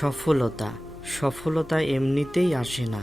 সফলতা। সফলতা এমনিতেই আসে না।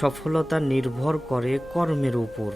সফলতা নির্ভর করে কর্মের উপর।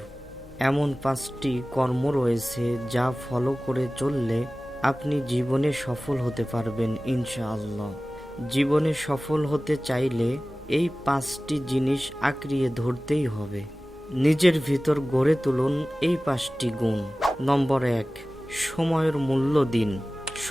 এমন পাঁচটি কর্ম রয়েছে যা ফলো করে চললে আপনি জীবনে সফল হতে পারবেন ইনশাআল্লাহ। জীবনে সফল হতে চাইলে এই পাঁচটি জিনিস আঁকড়িয়ে ধরতেই হবে। নিজের ভিতর গড়ে তুলুন এই পাঁচটি গুণ। নম্বর এক, সময়ের মূল্য দিন।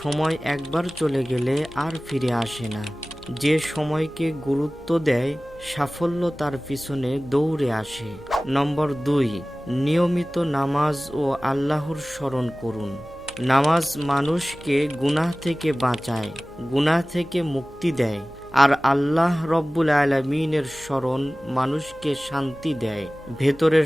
সময় একবার চলে গেলে আর ফিরে আসে না। যে সময়কে গুরুত্ব দেয়, সাফল্য তার পিছনে দৌড়ে আসে। নম্বর দুই, নিয়মিত নামাজ ও আল্লাহর স্মরণ করুন। নামাজ মানুষকে গুনাহ থেকে বাঁচায়, গুনাহ থেকে মুক্তি দেয়, আর আল্লাহ রব্বুল আলমিনের স্মরণ মানুষকে শান্তি দেয়। ভেতরের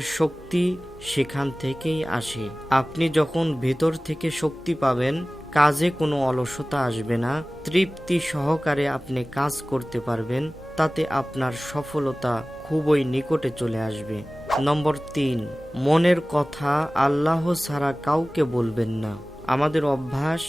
শক্তি সেখান থেকেই আসে। আপনি যখন ভেতর থেকে শক্তি পাবেন কাজে কোনো অলসতা আসবে না। তৃপ্তি সহকারে আপনি কাজ করতে পারবেন, তাতে আপনার সফলতা খুবই নিকটে চলে আসবে। নম্বর তিন, মনের কথা আল্লাহ ছাড়া কাউকে বলবেন না। আমাদের অভ্যাস,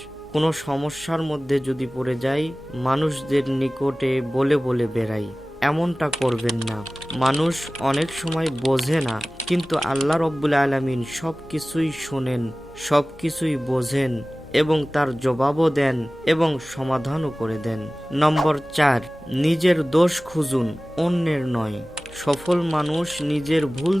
কোনো সমস্যার মধ্যে যদি পড়ে যাই, মানুষদের নিকটে বলে বলে বেড়াই। এমনটা করবেন না। মানুষ অনেক সময় বোঝে না, কিন্তু আল্লাহ রব্বুল আলমিন সব কিছুই শোনেন সব কিছুই বোঝেন। এবং তার জবাবও দেন এবং সমাধানও করে দেন। নম্বর চার, নিজের দোষ খুঁজুন, অন্যের নয়। সফল মানুষ নিজের ভুল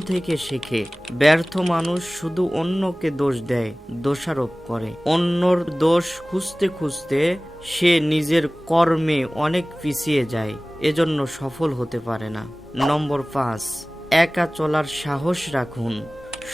থেকে শেখে। ব্যর্থ মানুষ শুধু অন্যকে দোষ দেয়, দোষারোপ করে। অন্যর দোষ খুঁজতে খুঁজতে সে নিজের কর্মে অনেক পিছিয়ে যায়, এজন্য সফল হতে পারে না। নম্বর পাঁচ, একা চলার সাহস রাখুন।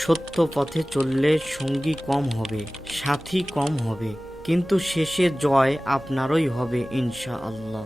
সত্য পথে চললে সঙ্গী কম হবে, সাথী কম হবে, কিন্তু শেষে জয় আপনারই হবে ইনশা আল্লাহ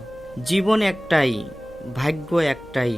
জীবন একটাই, ভাগ্য একটাই,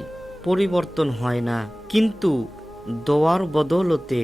পরিবর্তন হয় না, কিন্তু দোয়ার বদলতে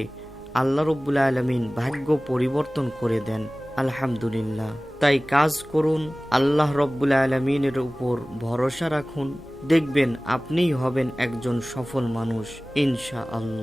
আল্লাহ রব্বুল আলমিন ভাগ্য পরিবর্তন করে দেন, আলহামদুলিল্লাহ। তাই কাজ করুন, আল্লাহ রব্বুল আলমিনের উপর ভরসা রাখুন, দেখবেন আপনিই হবেন একজন সফল মানুষ ইনশা আল্লাহ